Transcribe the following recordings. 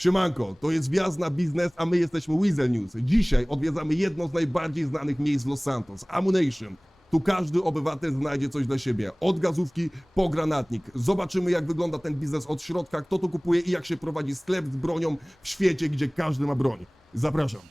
Siemanko, to jest wjazd na biznes, a my jesteśmy Weasel News. Dzisiaj odwiedzamy jedno z najbardziej znanych miejsc Los Santos, Ammunition. Tu każdy obywatel znajdzie coś dla siebie, od gazówki po granatnik. Zobaczymy jak wygląda ten biznes od środka, kto to kupuje i jak się prowadzi sklep z bronią w świecie, gdzie każdy ma broń. Zapraszam.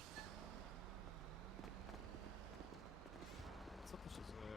Co tu się dzieje?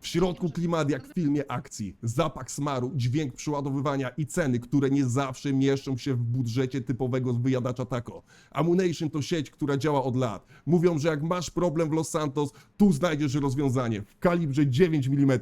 W środku klimat jak w filmie akcji. Zapach smaru, dźwięk przeładowywania i ceny, które nie zawsze mieszczą się w budżecie typowego wyjadacza taco. Ammunition to sieć, która działa od lat. Mówią, że jak masz problem w Los Santos, tu znajdziesz rozwiązanie w kalibrze 9 mm.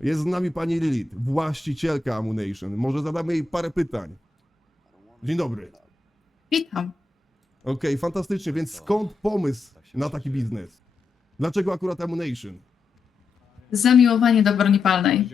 Jest z nami pani Lilith, właścicielka Ammunition. Może zadamy jej parę pytań. Dzień dobry. Witam. Okej, fantastycznie, więc skąd pomysł na taki biznes? Dlaczego akurat Ammunition? Zamiłowanie do broni palnej.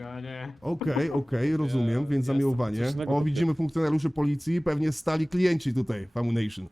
Okej, okej, rozumiem, więc jestem zamiłowanie. O, widzimy funkcjonariuszy policji, pewnie stali klienci tutaj w Ammunition.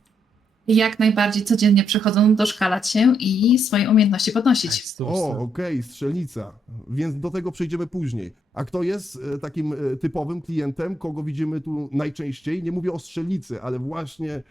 Jak najbardziej codziennie przychodzą doszkalać się i swoje umiejętności podnosić. O, okej, strzelnica. Więc do tego przejdziemy później. A kto jest e, takim e, typowym klientem, kogo widzimy tu najczęściej? Nie mówię o strzelnicy, ale właśnie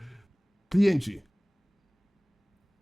klienci.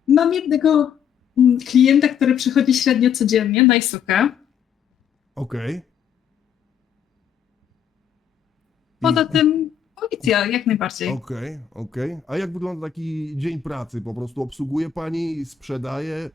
Mam jednego klienta, który przychodzi średnio codziennie, Daisuke. Okej. Poza I- tym policja, jak najbardziej. Okej, okej. A jak wygląda taki dzień pracy? Po prostu obsługuje pani, sprzedaje?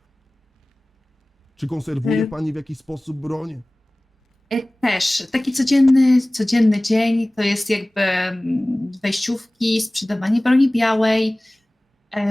Czy konserwuje Y- pani w jakiś sposób broń? E, Też taki codzienny, codzienny dzień to jest jakby mm, wejściówki, sprzedawanie broni białej, e,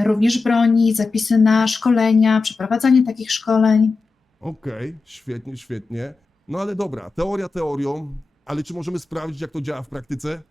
również broni, zapisy na szkolenia, przeprowadzanie takich szkoleń. Okej, świetnie, świetnie. No ale dobra, teoria teorią, ale czy możemy sprawdzić, jak to działa w praktyce?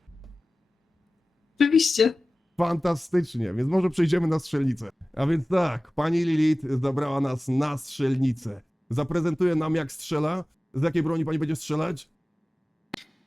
Oczywiście. Fantastycznie, więc może przejdziemy na strzelnicę. A więc tak, pani Lilith zabrała nas na strzelnicę. Zaprezentuje nam, jak strzela. Z jakiej broni pani będzie strzelać?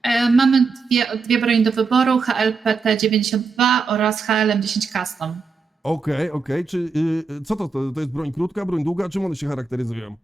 E, Mamy dwie, dwie broni do wyboru, HLPT-92 oraz HLM-10 Custom. Okej, okej. Czy y, co to, to? To jest broń krótka, broń długa? Czym one się charakteryzują?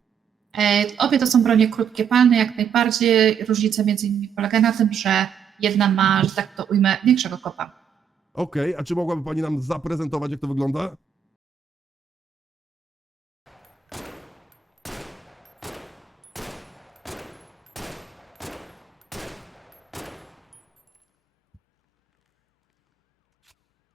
E, Obie to są bronie krótkie palne, jak najbardziej. Różnica między innymi polega na tym, że jedna ma, że tak to ujmę, większego kopa. Okej, a czy mogłaby pani nam zaprezentować, jak to wygląda?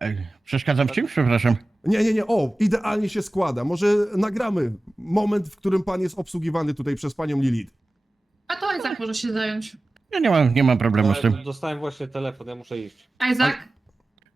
Ej, Przeszkadzam w czymś? Przepraszam. Nie, nie, nie. O, idealnie się składa. Może nagramy moment, w którym pan jest obsługiwany tutaj przez panią Lilith. A to Isaac może się zająć. Ja nie mam, nie mam problemu z tym. Dostałem właśnie telefon, ja muszę iść. Isaac?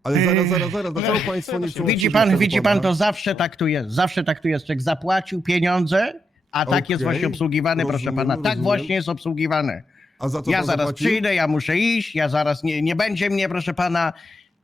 Ale zaraz, zaraz, zaraz. Dlaczego państwo nie chcą Widzi pan, widzi pan, to zawsze tak tu jest. Zawsze tak tu jest. Jak zapłacił pieniądze, a tak jest Okej, właśnie obsługiwany, proszę rozumiem, pana. Tak rozumiem. właśnie jest obsługiwany. A za co Ja pan zaraz zapłacił? przyjdę, ja muszę iść, ja zaraz nie, nie będzie mnie, proszę pana.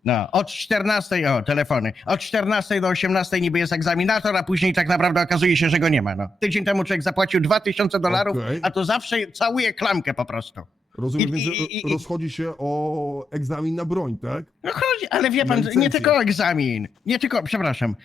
No, od 14, o, telefony. Od 14 do 18 niby jest egzaminator, a później tak naprawdę okazuje się, że go nie ma. No. Tydzień temu człowiek zapłacił 2000 dolarów, Okej. a to zawsze całuje klamkę po prostu. Rozumiem, I- więc i- i- i- rozchodzi się o egzamin na broń, tak? No chodzi, ale wie pan, licencję. nie tylko egzamin, nie tylko, przepraszam,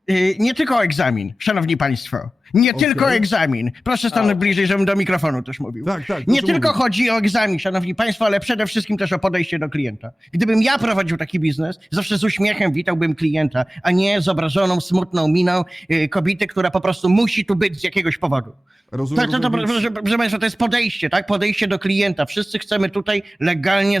yy, nie tylko egzamin, szanowni państwo, nie Okej. tylko egzamin. Proszę stanąć bliżej, żebym do mikrofonu też mówił. Tak, tak. Nie proszę tylko mówić. chodzi o egzamin, szanowni państwo, ale przede wszystkim też o podejście do klienta. Gdybym ja prowadził taki biznes, zawsze z uśmiechem witałbym klienta, a nie z obrażoną, smutną miną yy, kobiety, która po prostu musi tu być z jakiegoś powodu. Rozumiem, To, to, to, rozumiem, proszę, więc- proszę Państwa, to jest podejście, tak? Podejście do klienta. Wszyscy chcemy tutaj legalnie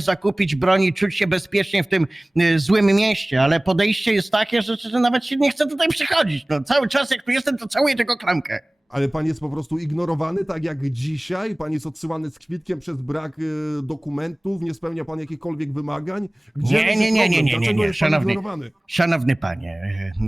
zakupić broń i czuć się bezpiecznie w tym y, złym mieście, ale podejście jest takie, że, że nawet się nie chce tutaj przychodzić. No, cały czas, jak tu jestem, to całuję tylko klamkę. blanca. Ale pan jest po prostu ignorowany, tak jak dzisiaj. Pan jest odsyłany z kwitkiem przez brak e, dokumentów, nie spełnia pan jakichkolwiek wymagań. Gdzie Nie, leży nie, nie, problem? nie, nie, nie, Dlaczego nie, jest pan szanowny. ignorowany? Szanowny panie,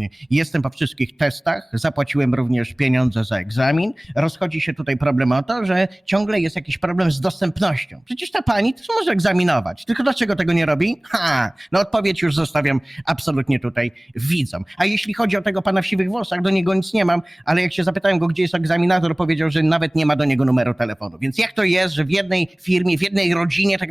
y, jestem po wszystkich testach, zapłaciłem również pieniądze za egzamin. Rozchodzi się tutaj problem o to, że ciągle jest jakiś problem z dostępnością. Przecież ta pani też może egzaminować. Tylko dlaczego tego nie robi? Ha, no odpowiedź już zostawiam absolutnie tutaj widzom. A jeśli chodzi o tego pana w siwych włosach, do niego nic nie mam, ale jak się zapytałem go, gdzie jest egzaminator, powiedział, że nawet nie ma do niego numeru telefonu. Więc jak to jest, że w jednej firmie, w jednej rodzinie tak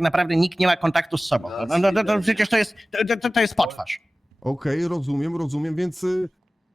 naprawdę nikt nie ma kontaktu z sobą? No, no, no to przecież to jest, to, to, to jest potwarz. Okej, rozumiem, rozumiem, więc y,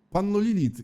panno Lilith,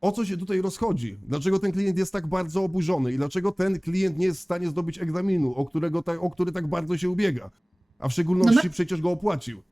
o co się tutaj rozchodzi? Dlaczego ten klient jest tak bardzo oburzony i dlaczego ten klient nie jest w stanie zdobyć egzaminu, o, którego ta, o który tak bardzo się ubiega? A w szczególności Numer- przecież go opłacił.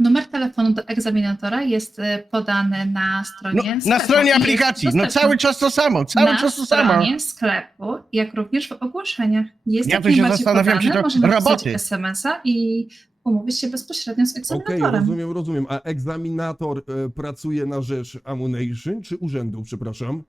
Numer telefonu do egzaminatora jest e, podany na No, stronie na sklepu stronie aplikacji, no cały czas to samo, cały na czas to samo. stronie sklepu, jak również w ogłoszeniach. Jest Ja tu się zastanawiam, podane, czy to napisać roboty. SMS-a i umówić się bezpośrednio z Okej, egzaminatorem. rozumiem, rozumiem. A egzaminator e, pracuje na rzecz Ammunition czy urzędu, przepraszam?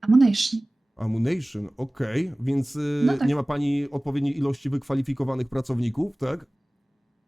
Ammunition. Ammunition, okej. Więc y, No tak. nie ma pani odpowiedniej ilości wykwalifikowanych pracowników, tak?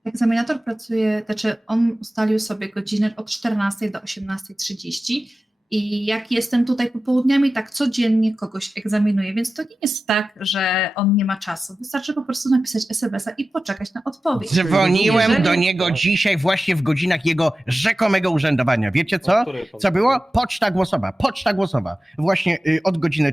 Egzaminator pracuje, znaczy on ustalił sobie godziny od 14 do 18.30 i jak jestem tutaj popołudniami, tak codziennie kogoś egzaminuję, więc to nie jest tak, że on nie ma czasu. Wystarczy po prostu napisać SMS-a i poczekać na odpowiedź. Dzwoniłem Jeżeli- do niego dzisiaj właśnie w godzinach jego rzekomego urzędowania. Wiecie co? Co było? Poczta głosowa. Poczta głosowa. Właśnie y, od godziny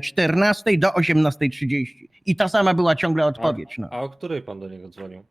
14 do 18.30. I ta sama była ciągle odpowiedź. No. A o której pan do niego dzwonił?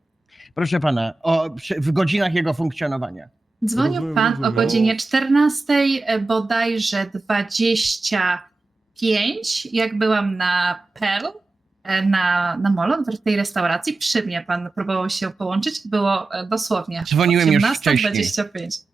Proszę pana, o, w godzinach jego funkcjonowania. Dzwonił pan o godzinie 14, e, bodajże 25, jak byłam na Pearl, e, na, na molo, w tej restauracji, przy mnie pan próbował się połączyć, było e, dosłownie Dzwoniłem już wcześniej. 18.25.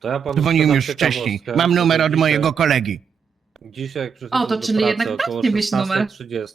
To ja panu Dzwoniłem sprzedam już ciekawostkę. wcześniej. Mam numer od mojego kolegi. Dzisiaj jak przyszedłem O, to do czyli pracy jednak około dajcie mieć numer. 16.30,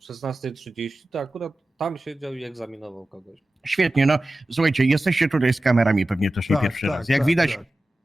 16.30, to akurat tam siedział i egzaminował kogoś. Świetnie, no słuchajcie, jesteście tutaj z kamerami pewnie też nie Tak, pierwszy tak, raz. Jak tak, widać, tak.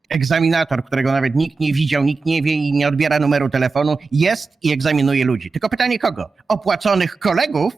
egzaminator, którego nawet nikt nie widział, nikt nie wie i nie odbiera numeru telefonu, jest i egzaminuje ludzi. Tylko pytanie kogo? Opłaconych kolegów,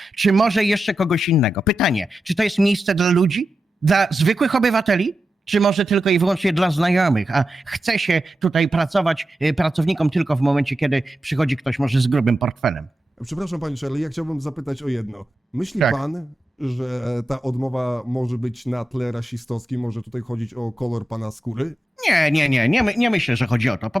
czy może jeszcze kogoś innego? Pytanie, czy to jest miejsce dla ludzi? Dla zwykłych obywateli? Czy może tylko i wyłącznie dla znajomych? A chce się tutaj pracować y, pracownikom tylko w momencie, kiedy przychodzi ktoś może z grubym portfelem. Przepraszam panie Shirley, ja chciałbym zapytać o jedno. Myśli Tak. pan, że ta odmowa może być na tle rasistowskim, może tutaj chodzić o kolor pana skóry? Nie, nie, nie, nie, my- nie myślę, że chodzi o to. Po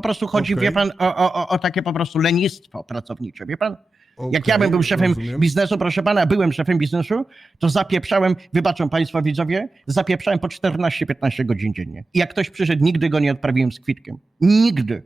prostu chodzi, Okej. wie pan, o, o, o- o takie po prostu lenistwo pracownicze, wie pan? Jak Okej, ja bym był szefem rozumiem. biznesu, proszę pana, byłem szefem biznesu, to zapieprzałem, wybaczą państwo widzowie, zapieprzałem po 14-15 godzin dziennie. I jak ktoś przyszedł, nigdy go nie odprawiłem z kwitkiem. Nigdy.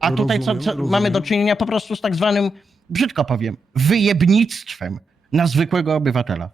A tutaj co, Rozumiem, co rozumiem. mamy do czynienia po prostu z tak zwanym, brzydko powiem, wyjebnictwem na zwykłego obywatela.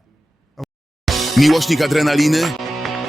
Miłośnik adrenaliny?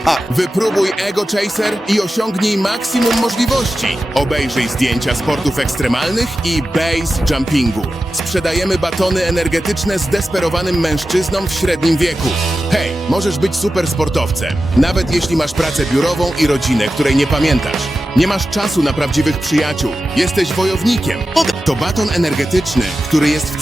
A, wypróbuj Ego Chaser i osiągnij maksimum możliwości. Obejrzyj zdjęcia sportów ekstremalnych i base jumpingu. Sprzedajemy batony energetyczne zdesperowanym mężczyznom w średnim wieku. Hej, możesz być super sportowcem, nawet jeśli masz pracę biurową i rodzinę, której nie pamiętasz. Nie masz czasu na prawdziwych przyjaciół. Jesteś wojownikiem. To baton energetyczny, który jest w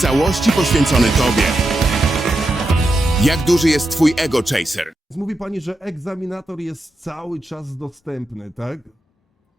całości poświęcony tobie. Jak duży jest twój Ego Chaser? Mówi pani, że egzaminator jest cały czas dostępny, tak?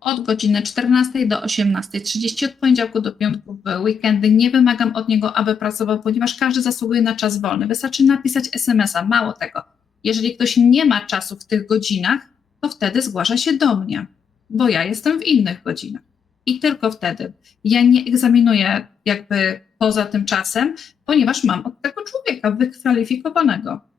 Od godziny 14 do 18.30 od poniedziałku do piątku w weekendy. Nie wymagam od niego, aby pracował, ponieważ każdy zasługuje na czas wolny. Wystarczy napisać SMS-a. Mało tego, jeżeli ktoś nie ma czasu w tych godzinach, to wtedy zgłasza się do mnie, bo ja jestem w innych godzinach. I tylko wtedy. Ja nie egzaminuję jakby poza tym czasem, ponieważ mam od tego człowieka wykwalifikowanego.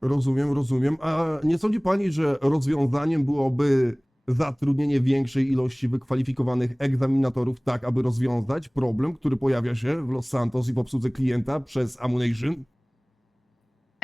Rozumiem, rozumiem. A nie sądzi pani, że rozwiązaniem byłoby zatrudnienie większej ilości wykwalifikowanych egzaminatorów, tak aby rozwiązać problem, który pojawia się w Los Santos i w obsłudze klienta przez Ammunition?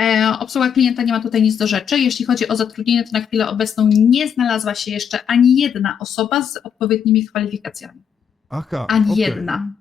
E, obsługa klienta nie ma tutaj nic do rzeczy. Jeśli chodzi o zatrudnienie, to na chwilę obecną nie znalazła się jeszcze ani jedna osoba z odpowiednimi kwalifikacjami. Aha, Ani okej. jedna.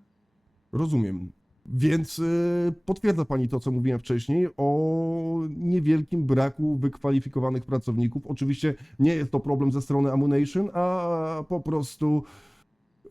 Rozumiem. Więc y, potwierdza Pani to, co mówiłem wcześniej o niewielkim braku wykwalifikowanych pracowników. Oczywiście nie jest to problem ze strony Ammunition, a po prostu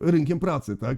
rynkiem pracy, tak?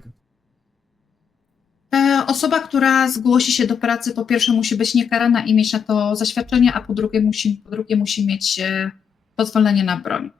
E, osoba, która zgłosi się do pracy, po pierwsze musi być niekarana i mieć na to zaświadczenie, a po drugie musi, po drugie musi mieć e, pozwolenie na broń.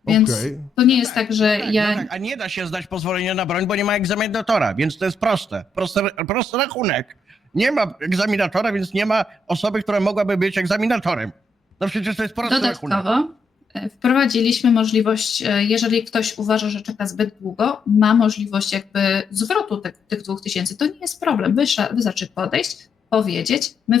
Więc Okej. to nie jest tak, że Tak, ja. no tak, a nie da się zdać pozwolenia na broń, bo nie ma egzaminatora, więc to jest proste. Prosty, prosty rachunek. Nie ma egzaminatora, więc nie ma osoby, która mogłaby być egzaminatorem. No przecież to jest prosty rachunek. Dodatkowo e, wprowadziliśmy możliwość, e, jeżeli ktoś uważa, że czeka zbyt długo, ma możliwość jakby zwrotu te, tych dwóch tysięcy. To nie jest problem. Wysza- Wystarczy podejść, powiedzieć, my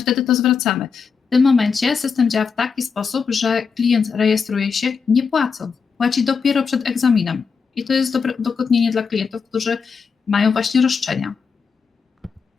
wtedy to zwracamy. W tym momencie system działa w taki sposób, że klient rejestruje się nie płacąc. Płaci dopiero przed egzaminem. I to jest dobre udogodnienie dla klientów, którzy mają właśnie roszczenia.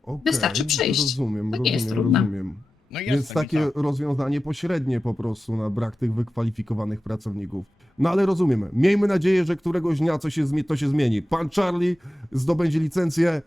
okej. Wystarczy przyjść. Rozumiem, To nie rozumiem, jest trudne. rozumiem. No Więc takie co? rozwiązanie pośrednie po prostu na brak tych wykwalifikowanych pracowników. No ale rozumiemy. Miejmy nadzieję, że któregoś dnia coś się to się zmieni. Pan Charlie zdobędzie licencję,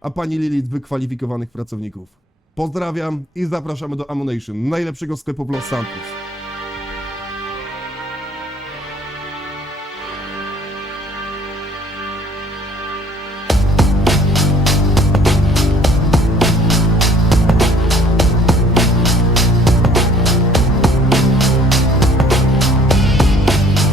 a pani Lilith wykwalifikowanych pracowników. Pozdrawiam i zapraszamy do Ammunition, najlepszego sklepu w Los Santos.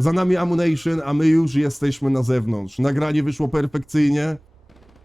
Za nami Ammunition, a my już jesteśmy na zewnątrz. Nagranie wyszło perfekcyjnie.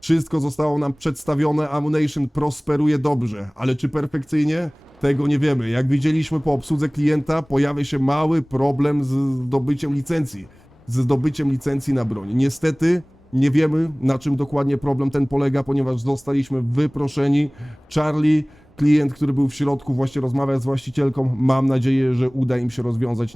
Wszystko zostało nam przedstawione. Ammunition prosperuje dobrze, ale czy perfekcyjnie? Tego nie wiemy. Jak widzieliśmy po obsłudze klienta, pojawia się mały problem z zdobyciem licencji. Z zdobyciem licencji na broń. Niestety nie wiemy, na czym dokładnie problem ten polega, ponieważ zostaliśmy wyproszeni. Charlie, klient, który był w środku, właśnie rozmawia z właścicielką. Mam nadzieję, że uda im się rozwiązać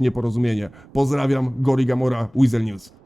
nieporozumienie. Pozdrawiam, Gori Gamora, Weasel News.